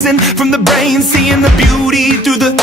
From the brain, seeing the beauty through the